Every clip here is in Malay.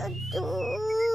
だと。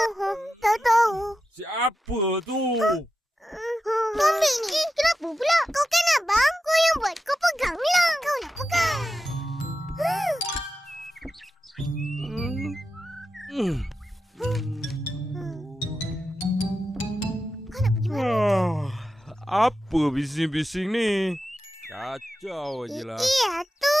Apa bising-bising ni? Kacau je lah. Iya tu.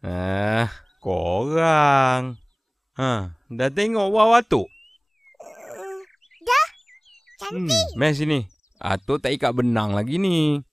Ah, korang. Ha, dah tengok wow atuk? Dah. Hmm, Cantik. main sini. Atuk tak ikat benang lagi ni.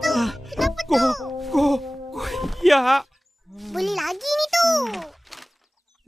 Nah, Kenapa ko, ko, ko, ya. boleh lagi ni tu.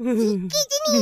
Sikit je ni.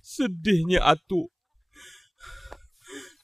Sedihnya atuk.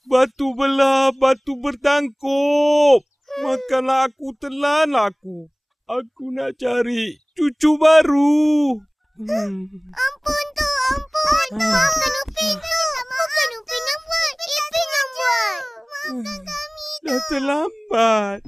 Batu belah, batu bertangkup. Makanlah aku, telan aku. Aku nak cari cucu baru. Hmm. Ampun tu, ampun. Maafkan Upin tu. Bukan Upin yang buat. Ipin yang buat. Maafkan kami. Dah terlambat.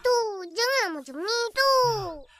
Tu, jangan macam ni tu.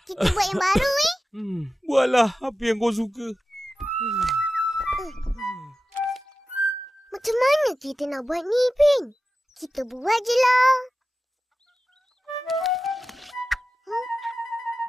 Kita buat yang baru eh. Hmm. Buatlah apa yang kau suka. Macam mana kita nak buat ni, Pin? Kita buat je lah. Hmm?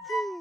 Hmm.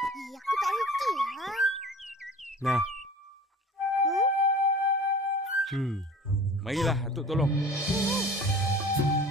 Eh, aku tak reti lah. Nah. Hmm? Hmm. Marilah atuk tolong. Hmm.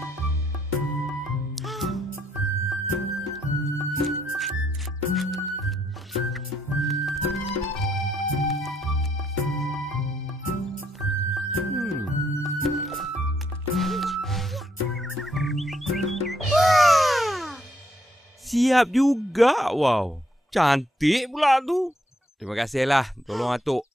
Siap juga. Wow. Cantik pula tu. Terima kasihlah tolong atuk.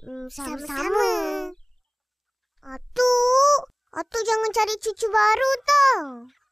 Hmm, sama-sama. Atuk, Atuk jangan cari cucu baru tau.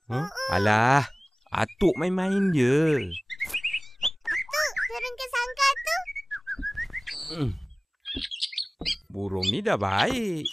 Huh? Alah, atuk main-main je. Atuk, turunkan sangka tu. Hmm. Burung ni dah baik.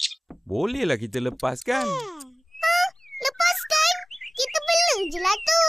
Bolehlah kita lepaskan. Ha? Lepaskan. Kita bela je lah tu.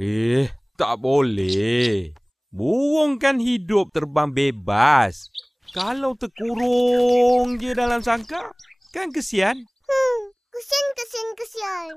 Eh, tak boleh. Burung kan hidup terbang bebas. Kalau terkurung je dalam sangkar, kan kesian. Hmm, kesian, kesian, kesian.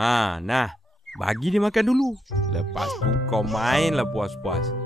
Ha, nah. Bagi dia makan dulu. Lepas tu kau mainlah puas-puas.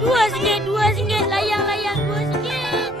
Dua singgit, dua singgit. Layang, layang, dua singgit.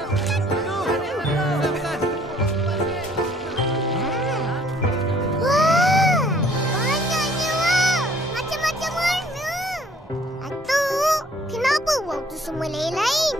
Wah, banyaknya wah. Macam-macam warna. Atuk, kenapa wow tu semua lain-lain?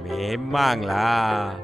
Memanglah.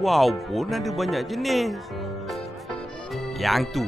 Wow pun ada banyak jenis. Yang tu.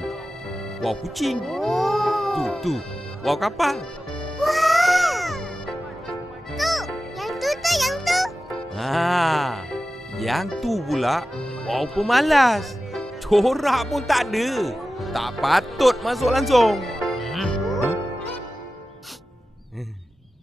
Wow kucing. Tu, Oh. tu. Wow kapal. Ha. Yang tu pula. Wow pemalas. Corak pun tak ada. Tak patut masuk langsung.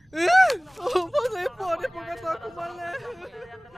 Dia pun kata aku malas.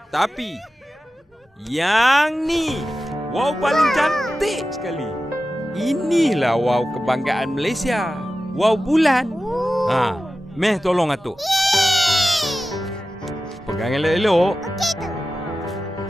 Tapi yang ni wow paling cantik sekali. Inilah wow kebanggaan Malaysia. Wow bulan. Ha, meh tolong atuk. Pegang elok-elok. Okey tu.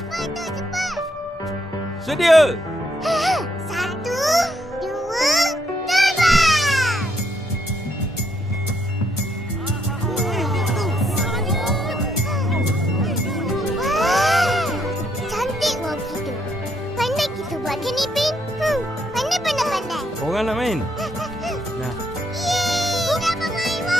Cepat tu, cepat. Sedia.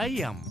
I am.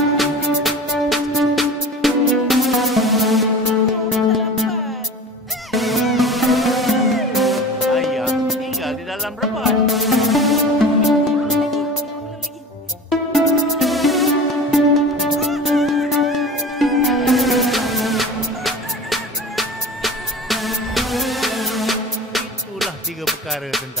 rappresentare